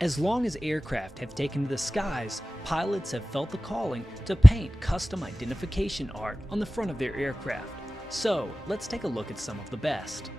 As long as aircraft have taken to the skies, pilots have felt the calling to paint custom identification art on the front of their aircraft. So, let's take a look at some of the best.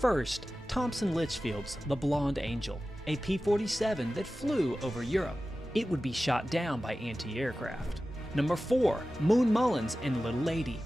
First, Thompson Litchfield's The Blonde Angel, a P 47 that flew over Europe. It would be shot down by anti aircraft. Number 4, Moon Mullins and Little Lady.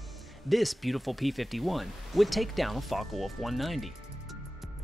This beautiful P 51 would take down a Focke-Wulf 190.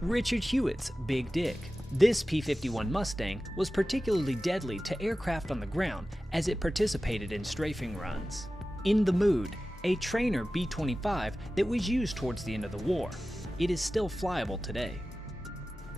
Richard Hewitt's Big Dick. This P 51 Mustang was particularly deadly to aircraft on the ground as it participated in strafing runs. In the Mood, a trainer B 25 that was used towards the end of the war. It is still flyable today.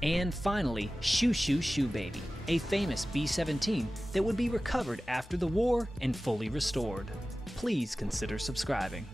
And finally, Shoo Shoo Shoo Baby, a famous B 17 that would be recovered after the war and fully restored. Please consider subscribing.